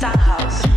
Stanhouse.